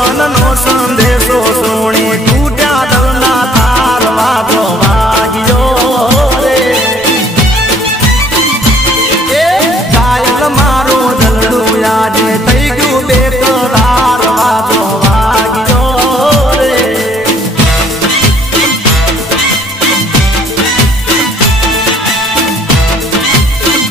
નો સંદેશો સોણે તું